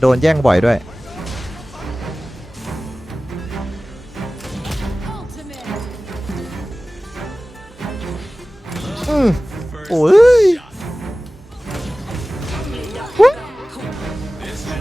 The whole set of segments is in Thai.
โดนแย่งบ่อยด้วย อืมโอ้ย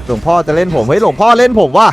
หลวงพ่อจะเล่นผม เฮ้ยหลวงพ่อเล่นผมว่ะ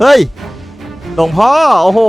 เฮ้ย หลวงพ่อ โอ้โห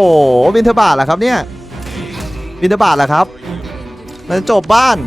บินทบาทเหรอครับเนี่ย บินทบาทเหรอครับ มันจบบ้าน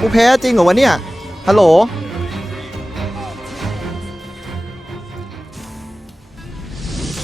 กูแพ้จริงเหรอวะเนี่ย ฮัลโหล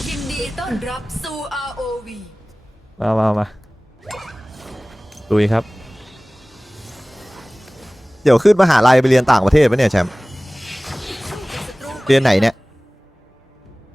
ยินดีต้อนรับสู่ ROV มามามาลุยครับ เดี๋ยวขึ้นมหาลัยไปเรียนต่างประเทศปะเนี่ยแชมป์เรียนไหนเนี่ย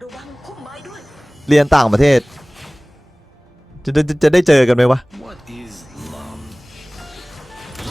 ระวังพุ่มไม้ด้วย เรียนต่างประเทศ จะจะจะจะได้เจอกันไหมวะ What is love?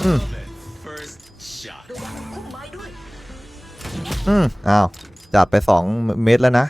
Mm. Love อืมอ้าว จัดไปสองเม็ดแล้วนะ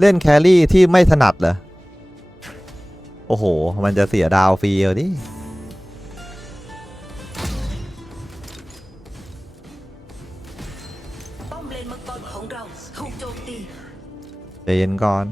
เล่นแครี่ที่ไม่ถนัดเหรอ โอ้โห มันจะเสียดาวฟรีเอาดิป้อมเลนมังกรของเราถูกโจมตีใจเย็นก่อน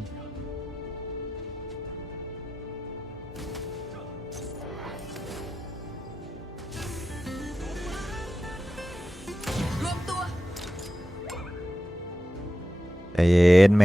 ใจเย็นแหม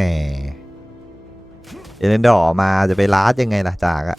เอเลนดอร์มาจะไปลาดยังไงล่ะจากอะ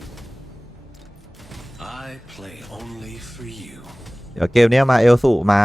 I play only for you. เดี๋ยวเกมเนี้ยมาเอลสุมา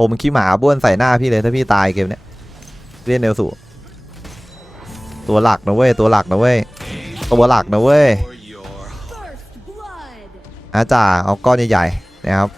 อมขี้หมาบ้วนใส่หน้าพี่เลยถ้าพี่ตายเกมเนี้ยเล่นเอลสุตัวหลักนะเว้ยตัวหลักนะเว้ยตัวหลักนะเว้ย For your heart. First blood. อาจ่าเอาก้อนใหญ่ๆนะครับ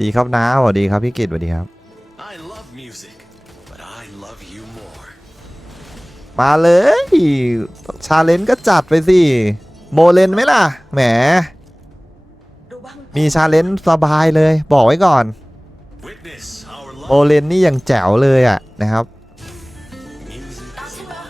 ดีครับน้าสวัสดีครับพี่กิตสวัสดีครับ I love music, but I love you more. มาเลยชาเลนจ์ก็จัดไปสิโมเลนไหมล่ะแหมระวังมีชาเลนจ์สบายเลยบอกไว้ก่อน Witness our โม love. เลนนี่ยังแจ๋วเลยอะนะครับ Music ตามฉันมา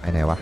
ไปไหนวะ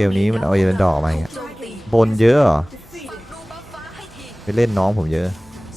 กมนี้มันเอาเอเลนดอร์มาอย่างเงี้ยโจมตีบนเยอะเหรอฝักดูบัฟฟ้าให้ทีไปเล่นน้องผมเยอะ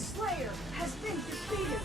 Slayer has been defeated.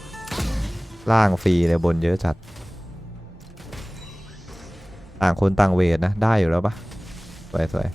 ล่างฟรีเลยบนเยอะจัด ต่างคนต่างเวทนะ ได้อยู่แล้วปะสวยสวย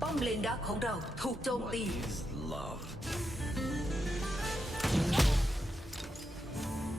ป้อมเลนดักของเราถูกโจมตี is love.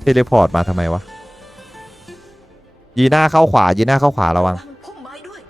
เทเลพอร์ตมาทำไมวะ ยีหน้าเข้าขวายีหน้าเข้าขวาระวังระวังพุ่มไม้ด้วย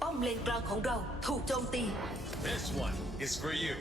ป้อมเลนกลางของเราถูกโจมตี This one is for you.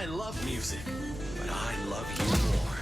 I love music, but I love you more.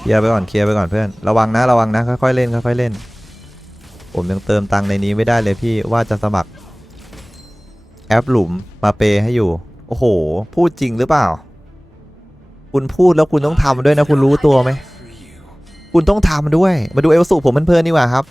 เคลียร์ไปก่อนเคลียร์ไปก่อนเพื่อน ระวังนะ ระวังนะ ค่อยๆเล่น ค่อยๆเล่น ผมยังเติมตังในนี้ไม่ได้เลยพี่ว่าจะสมัคร แอปหลุมมาเปย์ให้อยู่ โอ้โห พูดจริงหรือเปล่า คุณพูดแล้วคุณต้องทำด้วยนะ คุณรู้ตัวไหม คุณต้องทำด้วย มาดูเอลสูผมเพลินๆดีกว่าครับ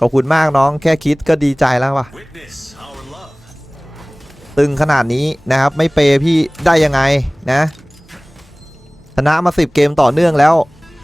ขอบคุณมากน้องแค่คิดก็ดีใจแล้วว่ะตึงขนาดนี้นะครับ ไม่เปย์พี่ได้ยังไงนะชนะมา 10 เกมต่อเนื่องแล้ว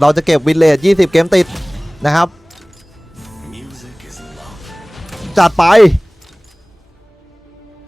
เราจะเก็บวินเลจ20 เกมติดนะครับ จัดไป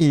อี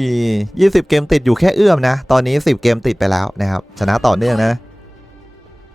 20เกมติดอยู่แค่เอื้อมนะ ตอนนี้10เกมติดไปแล้วนะครับ ชนะต่อเนื่องนะ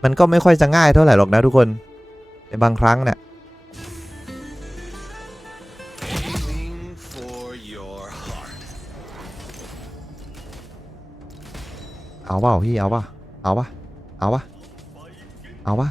มันก็ไม่ค่อยจะง่ายเท่าไหร่หรอกนะทุกคน ในบางครั้งเนี่ยเอาเปล่าพี่เอาป่ะเอาป่ะเอาป่ะเอาป่ะ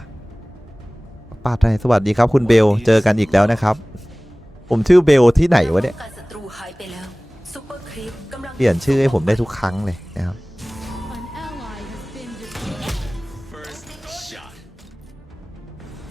ปาดไทยสวัสดีครับคุณเบล เจอกันอีกแล้วนะครับ ผมชื่อเบลที่ไหนวะเนี่ยป้องกันศัตรูหายไปแล้วซุปเปอร์ครีปกำลังเปลี่ยนชื่อให้ผมได้ทุกครั้งเลยนะครับ An ally has been defeated. First shot.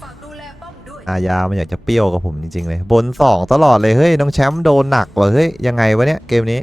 ฝากดูแลป้อมด้วยอาญามันอยากจะเปรี้ยวกับผมจริงๆเลย บนสองตลอดเลย เฮ้ย น้องแชมป์โดนหนักว่ะเฮ้ย ยังไงวะเนี่ย เกมนี้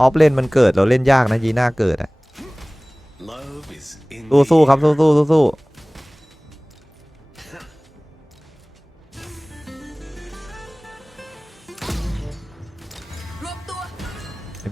ออฟเลนมันเกิดเราเล่นยากนะยีน่าเกิดอะ Love is in สู้ the สู้ครับ air. สู้สู้สู้สู้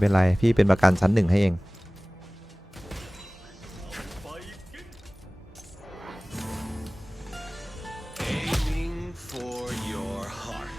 เป็นไร พี่เป็นประกันชั้นหนึ่งให้เอง Aiming for your heart.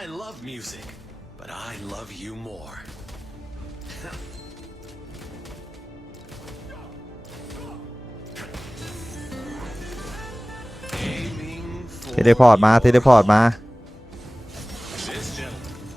I love music, but I love you more. Aiming for เทเลพอร์ตมาเทเลพอร์ตมา this gentleman.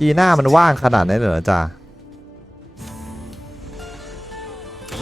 อีหน้ามันว่างขนาดนั้นเหรอจ่า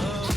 Love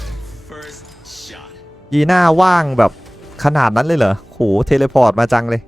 first shot. ยีหน้าว่างแบบขนาดนั้นเลยเหรอโหเทเลพอร์ตมาจังเลย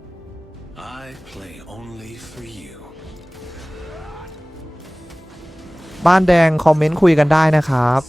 บ้านแดงคอมเมนต์คุยกันได้นะครับ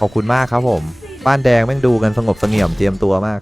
ขอบคุณมากครับผม บ้านแดงแม่งดูกันสงบเสงี่ยมเตรียมตัวมาก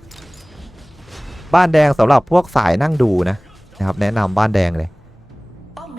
บ้านแดงสำหรับพวกสายนั่งดูนะนะครับ แนะนำบ้านแดงเลย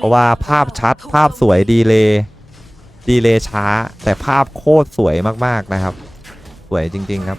เพราะว่าภาพชัดภาพสวยดีเลยดีเลยช้า แต่ภาพโคตรสวยมากๆนะครับ สวยจริง ๆครับ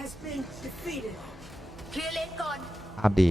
has been defeated. เคร์เลนก่อนภาพดี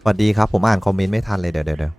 สวัสดีครับผมอ่านคอมเมนต์ไม่ทันเลยเดี๋ยวเดี๋ยวเดี๋ยว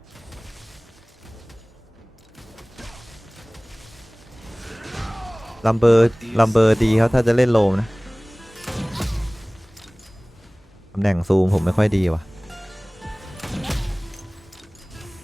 ลัมเบอร์ลัมเบอร์ดีครับถ้าจะเล่นโลมนะ แหน่งซูมผมไม่ค่อยดีว่ะ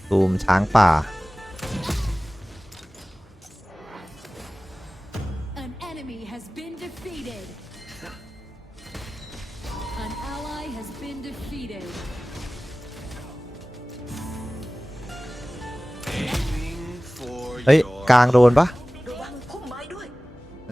ซูมช้างป่า An enemy has been defeated. An ally has been defeated. Aiming for เฮ้ย your กลางโดนปะระวังพุ่มไม้ด้วย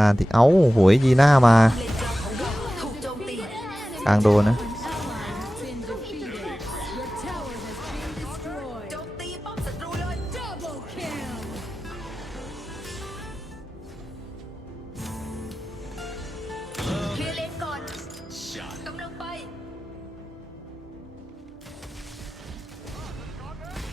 นานๆทีเอ้าโหยยีหน้ามาเลนกลางของเราถูกโจมตีกลางโดนนะ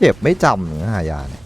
เจ็บไม่จำหรือหายาเนี่ย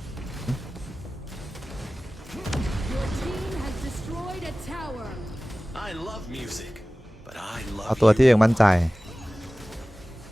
เอาตัวที่ยังมั่นใจ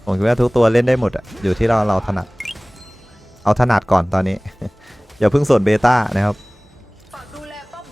ผมคิดว่าทุกตัวเล่นได้หมดอะอยู่ที่เราเราถนัด เอาถนัดก่อนตอนนี้ อย่าเพิ่งส่วนเบต้านะครับ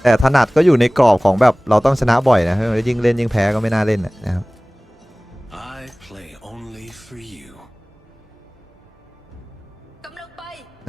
แต่ถนัดก็อยู่ในกรอบของแบบเราต้องชนะบ่อยนะยิ่งเล่นยิ่งแพ้ก็ไม่น่าเล่นนะครับ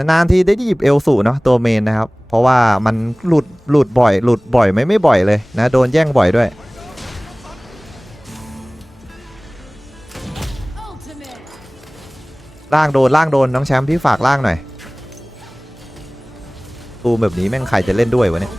นานๆทีได้หยิบเอลสูเนาะตัวเมนนะครับ เพราะว่ามันหลุดหลุดบ่อย หลุดบ่อยไม่ไม่บ่อยเลยนะโดนแย่งบ่อยด้วยล่างโดนล่างโดนน้องแชมป์พี่ฝากล่างหน่อยตูมแบบนี้แม่งใครจะเล่นด้วยวะเนี่ย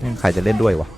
แม่งใครจะเล่นด้วยวะ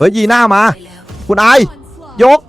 เฮ้ยยีหน้ามา คุณไอยก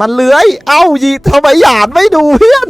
มันเลื้อย เอ้ายีทำไมหยาดไม่ดูเพื่อน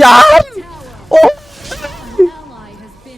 หยาด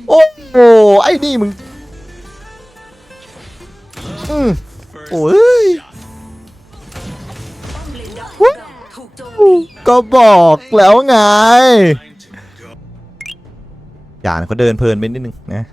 โอ้โหไอ้นี่มึงอืมโอ้ยก็บอกแล้วไงหยาดเขาเดินเพลินไปนิดนึงนะ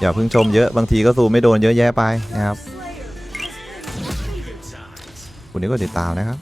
อย่าเพิ่งชมเยอะบางทีก็ซูไม่โดนเยอะแยะไปนะครับคุณนี่ก็ติดตามนะครับ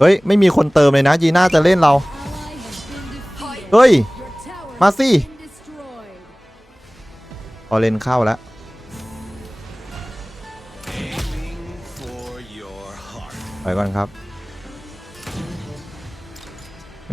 เฮ้ย ไม่มีคนเติมเลยนะจีน่าจะเล่นเรา เฮ้ย มาสิ has been destroyed. พอเลนเข้าแล้วไปก่อนครับ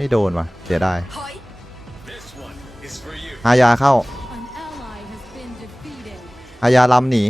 ไม่โดนว่ะ เสียดายถอย This one is for you. หายาเข้า An ally has been defeated. อายาลำหนี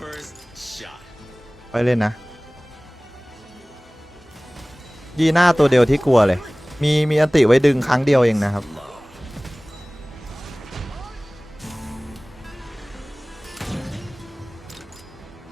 First shot. ไปเล่นนะ ยีหน้าตัวเดียวที่กลัวเลย มีมีอันติไว้ดึงครั้งเดียวเองนะครับ Love.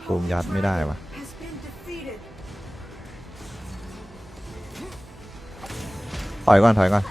ภูมิยัดไม่ได้วะ ถอยก่อนถอยก่อน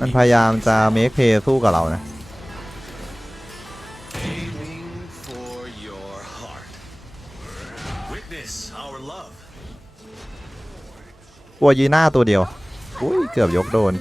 มันพยายามจะเมคเพย์สู้กับเรานะกลัวยีหน้าตัวเดียว อุ้ย เกือบยกโดน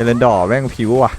เอเลนดอร์แม่งผิวว่ะ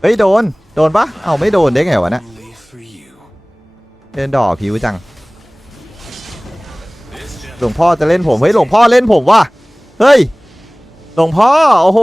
เฮ้ย โดน โดนปะเอ้าไม่โดนได้ไงวะเนะ Only for you. เอเลนดอร์ผิวจัง หลวงพ่อจะเล่นผม เฮ้ย หลวงพ่อเล่นผมว่ะ เฮ้ย หลวงพ่อ โอ้โห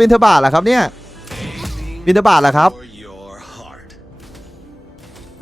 บินทบาทเหรอครับเนี่ย บินทบาทเหรอครับ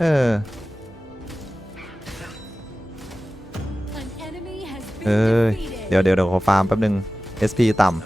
เออ เดี๋ยวเดี๋ยวเดี๋ยวขอฟาร์มแป๊บนึง SP ต่ำ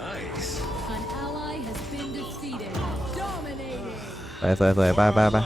ไปสวยๆไปไปไป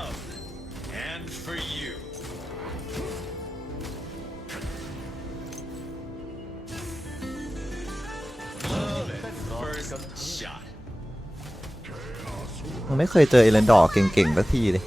มันไม่เคยเจอเอเลนดอร์เก่งๆสักทีเลย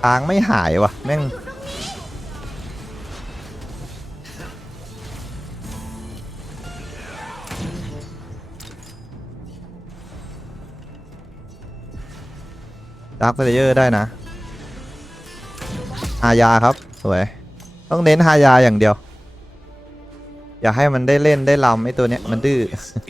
a tower. ทางไม่หายว่ะแม่งดาร์คเลเยอร์ได้นะฮายาครับ สวย ต้องเน้นฮายาอย่างเดียว อย่าให้มันได้เล่นได้ลำไอ้ตัวเนี้ย มันดื้อ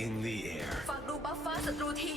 In the air. ฝากดูบัฟฟ้าศัตรูที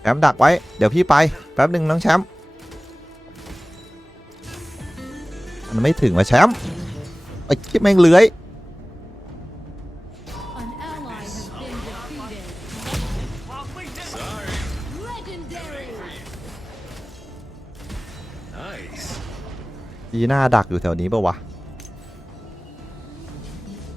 แชมป์ดักไว้ เดี๋ยวพี่ไป แป๊บหนึ่งน้องแชมป์ มันไม่ถึงว่ะแชมป์ไอ้ที่แม่งเลื้อย An ally has been defeated. Sorry. Legendary. Nice. ยีหน้าดักอยู่แถวนี้ปะวะ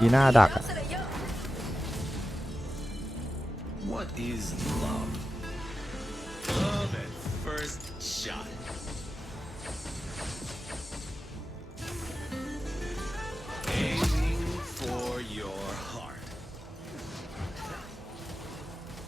ยีหน้าดักอะ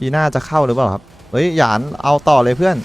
ยีหน้าจะเข้าหรือเปล่าครับ เฮ้ยหยานเอาต่อเลยเพื่อน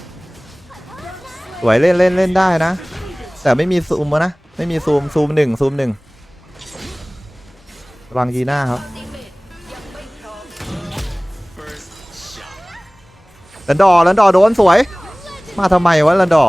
สวยเล่นเล่นเล่นได้นะ แต่ไม่มีซูมอะนะ ไม่มีซูมซูมหนึ่งซูมหนึ่งระวังยีหน้าครับรันดอร์ลันดอโดนสวย มาทำไมวะลันดอย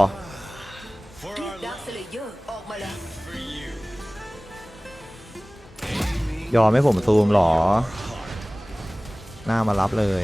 อมาแล้ว for you. ยอมให้ผมซูมเหรอ หน้ามารับเลย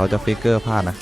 เขาจะฟิกเกอร์พลาดนะ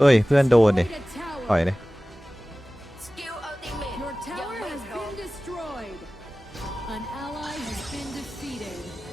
เอ้ย เพื่อนโดนเนี่ยต่อยเนี่ย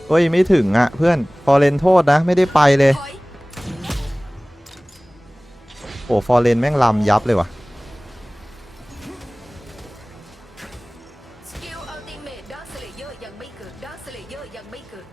เฮ้ย ไม่ถึงอะ่ะ เพื่อนฟอร์เรนโทษนะ ไม่ได้ไปเลย โอ้ฟอร์เรนแม่งลำยับเลยว่ะ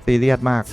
ซีเรียสมาก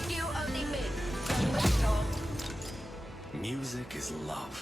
Music is love.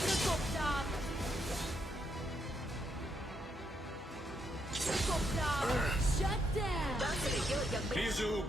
ประกบดาบประกบดาบ Shut down. ดักสเลเยอร์ยังไม่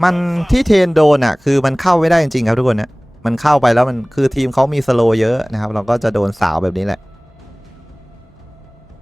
มันที่เทรนโดนอะคือมันเข้าไม่ได้จริงๆครับทุกคนนี่ยมันเข้าไปแล้วมันคือทีมเขามีสโลว์เยอะนะครับ เราก็จะโดนสาวแบบนี้แหละ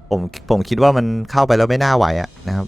ผมผมคิดว่ามันเข้าไปแล้วไม่น่าไหวอะนะครับ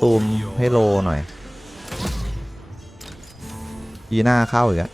ซูมให้โลหน่อยยีหน้าเข้าอีกอะ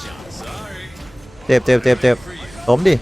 shot. Sorry เจ็บเจ็บเจ็บเจ็บล้มดิ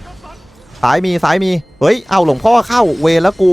ซ้ายมีซ้ายมีเฮ้ยเอาหลวงพ่อเข้าเวแล้วกู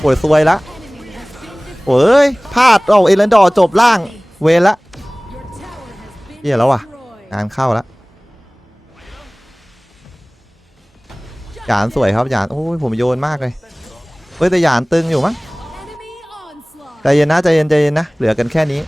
โวยซวยละโอ้ยพลาดเอาเอเลนดอร์จบล่างเวรละ Your tower has been เหี้ยแล้วว่ะงานเข้าแล้วหยานสวยครับหยานโอ้ยผมโยนมากเลย เฮ้ยแต่หยานตึงอยู่มั้งใจเย็นนะใจเย็นใจเย็นนะเหลือกันแค่นี้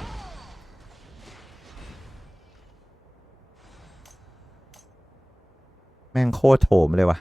แม่งโคตรโถมเลยว่ะ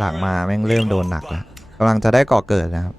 หลังมาแม่งเริ่มโดนหนักแล้วกำลังจะได้ก่อเกิดนะครับ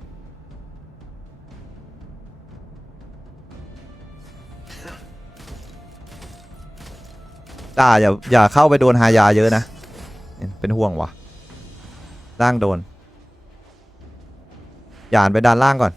จ่าอย่าอย่าเข้าไปโดนฮายาเยอะนะ เป็นห่วงวะล่างโดนหยานไปด้านล่างก่อน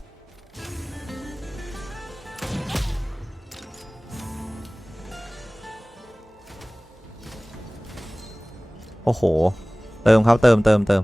โอ้โห เติมครับเติมเติมเติม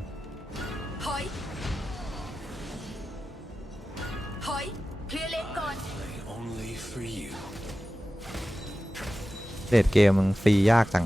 เดทเกมมึงฟรียากจัง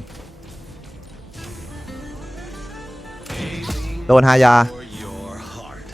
โดนฮายา for your heart.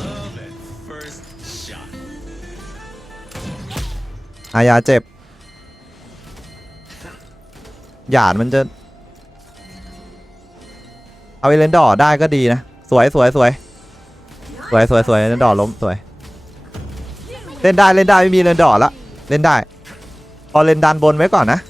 Love at first shot. ฮายาเจ็บ หยาดมันจะ เอาเอเลนดอร์ได้ก็ดีนะ สวยสวยสวยสวยสวยสวยเอเลนดอร์ล้มสวย เล่นได้เล่นได้ไม่มีเอเลนดอร์ละ เล่นได้ พอเลนดันบนไว้ก่อนนะ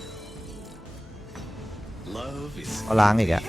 เอาล้างอีกอะระ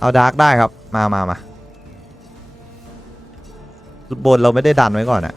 เอาดาร์กได้ครับ มามามาบนเราไม่ได้ดันไว้ก่อนอะ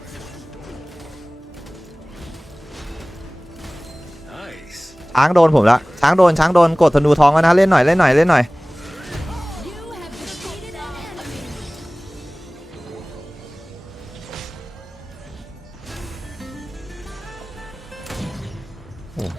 ช้างโดนผมละช้างโดนช้างโดนกดธนูทองแล้วนะเล่นหน่อยเล่นหน่อยเล่นหน่อย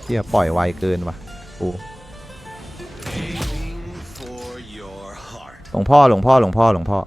เฮียปล่อยไวเกินว่ะโอ้ Aiming for your heart. หลวงพ่อหลวงพ่อหลวงพ่อหลวงพ่อ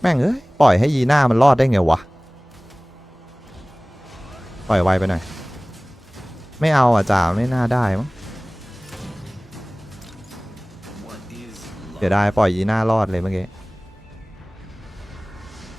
แม่งเอ้ยปล่อยให้ยีหน้ามันรอดได้ไงวะ ปล่อยไวไปหน่อย ไม่เอาอะจ่าไม่น่าได้มั้ง What is เดี๋ยว love? ได้ปล่อยยีหน้ารอดเลยเมื่อกี้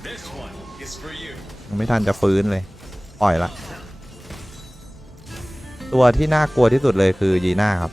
This one is for you. ยังไม่ทันจะฟื้นเลย ปล่อยละ ตัวที่น่ากลัวที่สุดเลยคือยีน่าครับ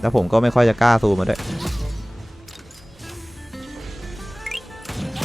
แล้วผมก็ไม่ค่อยจะกล้าซูมมาด้วย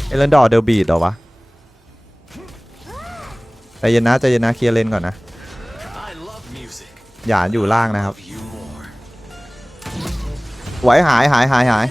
เอเลนดอร์เดลบีดเหรอวะใจเย็นนะใจเย็นนะเคลียร์เลนก่อนนะ หยานอยู่ล่างนะครับไหวหายหายหายหาย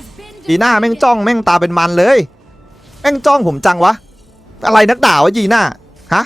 จีน่าแม่งจ้องแม่งตาเป็นมันเลย แม่งจ้องผมจังวะ อะไรนักด่าวะจีน่าฮะ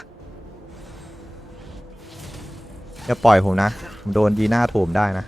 อย่าปล่อยผมนะผมโดนจีน่าโถมได้นะ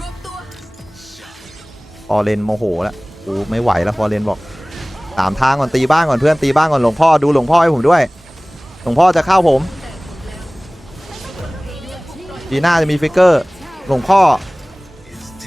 รวมตัวฟอเรนโมโหแล้วกูไม่ไหวแล้วฟอเรนบอกตามทางก่อนตีบ้างก่อนเพื่อนตีบ้างก่อนหลวงพ่อดูหลวงพ่อให้ผมด้วย หลวงพ่อจะเข้าผมจีน่าจะมีฟิกเกอร์ หลวงพ่อ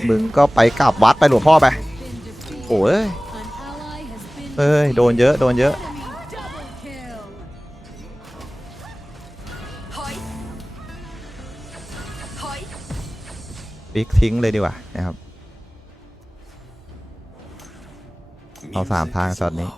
มึงก็ไปกลับวัดไปหลวงพ่อไป โอ้ย เอ้ย โดนเยอะ โดนเยอะ บิ๊กทิ้งเลยดีกว่านะครับ เอาสามทางช็อตนี้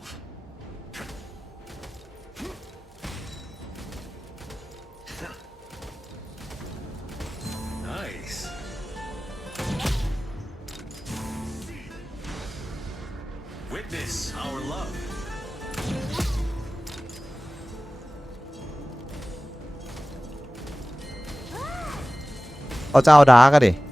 เอาเจ้าดาร์กอะดิ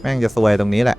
แม่งจะซวยตรงนี้แหละ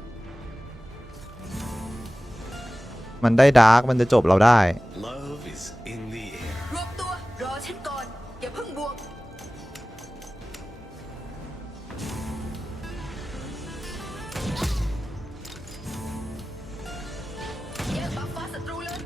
มันได้ดาร์กมันจะจบเราได้ Love is in the air. รอฉันก่อนอย่าเพิ่งบวกแยกบัฟฟ้าศัตรูเลย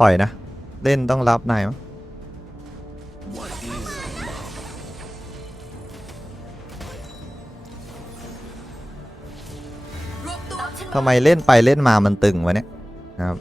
ปล่อยนะ เล่นต้องรับนายมั้ง ทำไมเล่นไปเล่นมามันตึงวะเนี่ยนะครับ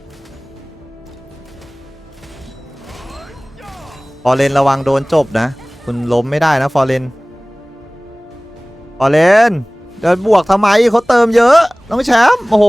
ฟอเรนระวังโดนจบนะ คุณล้มไม่ได้นะฟอเรนฟอเร์เรนบวกทำไมเขาเติมเยอะ น้องแชมป์โอ้โห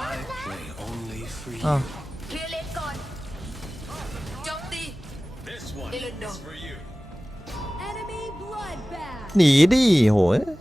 I play only for you. อ้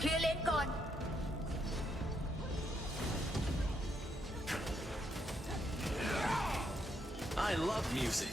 I love music,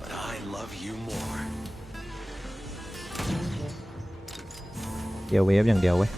but I love you more. เดี๋ยวเวฟอย่างเดียวเว้ย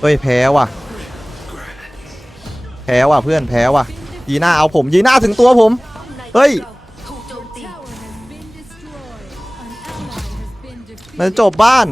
เฮ้ยแพ้ว่ะ แพ้ว่ะเพื่อนแพ้ว่ะ ยีน่าเอาผม ยีน่าถึงตัวผม เฮ้ยมันจบบ้าน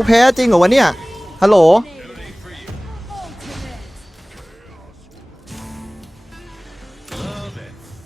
กูแพ้จริงเหรอวะเนี่ย ฮัลโหล Ultimate.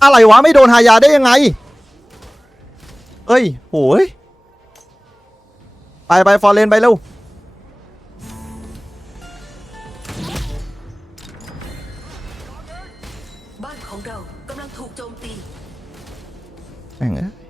อะไรวะไม่โดนหายาได้ยังไง เอ้ยโหยไปไปฟอร์เรนไปเร็ว บ้านของเรากำลังถูกโจมตี แม่งเอ้ย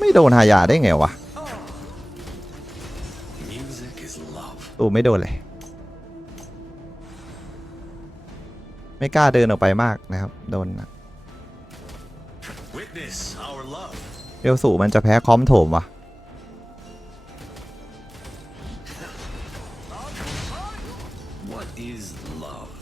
ไม่โดนหายาได้ไงวะ Music is love. ตูไม่โดนเลย ไม่กล้าเดินออกไปมากนะครับ โดนนะ Witness our love. เอลสูมันจะแพ้คอมโถมวะ What is love?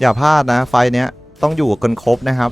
อย่าพลาดนะไฟล์เนี้ย ต้องอยู่กันครบนะครับ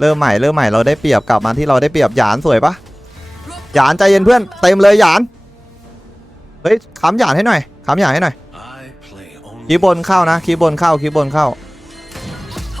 เริ่มใหม่เริ่มใหม่เราได้เปรียบกลับมาที่เราได้เปรียบหยานสวยปะหยานใจเย็นเพื่อนเต็มเลยหยานเฮ้ยคำหยานให้หน่อยคำหยานให้หน่อยคีบนเข้านะคีบนเข้าคีบนเข้า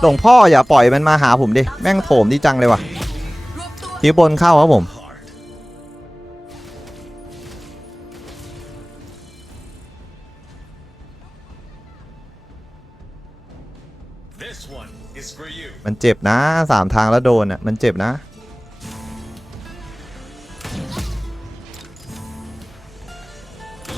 หลวงพ่ออย่าปล่อยมันมาหาผมดิแม่งโถมดีจังเลยว่ะคีบนเข้าครับผม มันเจ็บนะสามทางแล้วโดนอะมันเจ็บนะ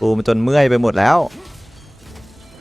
ปูมันจนเมื่อยไปหมดแล้ว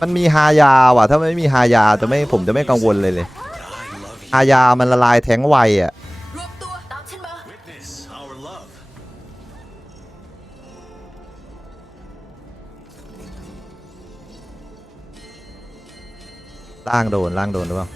มันมีฮายาว่ะ ถ้าไม่มีฮายาจะไม่ผมจะไม่กังวลเลยเลยฮายามันละลายแทงไวอะ ล่างโดนล่างโดนหรือเปล่า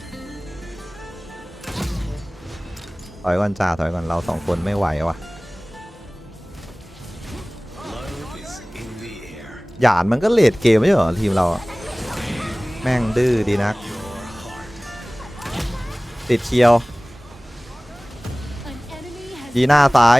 ถอยก่อนจ่าถอยก่อนเราสองคนไม่ไหวว่ะหยาดมันก็เลดเกมไม่ใช่เหรอทีมเรา แม่งดื้อดีนัก ติดเคียว An enemy has ยีหน้าซ้าย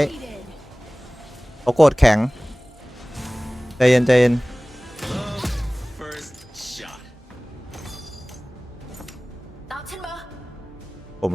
เขากดแข็ง ใจเย็นใจเย็น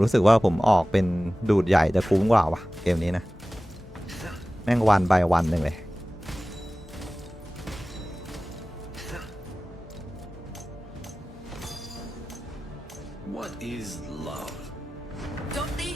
รู้สึกว่าผมออกเป็นดูดใหญ่จะคุ้มกว่าวะเกมนี้นะ แม่งวันใบวันหนึ่งเลย What is love? โจมตี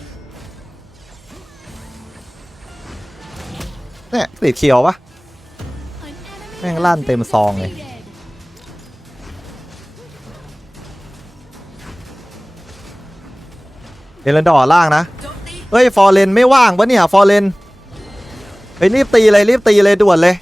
เนี่ยติดเคียวปะ An enemy แม่ง has ลั่นเต็ม been ซองเลย เอเลนดอร์ล่างนะเฮ้ยฟอร์เรนไม่ว่างวะเนี่ยฟอร์เรนไปรีบตีเลยรีบตีเลยด่วนเลย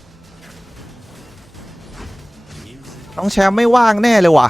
น้องแชมป์ไม่ว่างแน่เลยว่ะ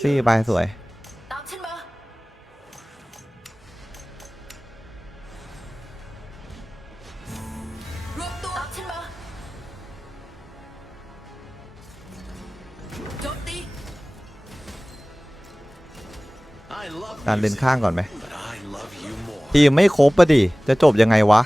ซี่ไปสวย ดันเดินข้างก่อนไหมทีมไม่ครบปะดิ จะจบยังไงวะ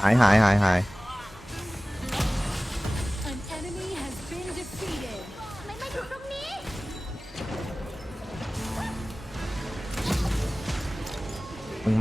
หายหายหายหาย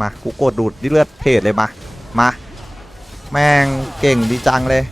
มากูกดดูดดิเลือดเพจเลยมา มา แม่งเก่งดีจังเลย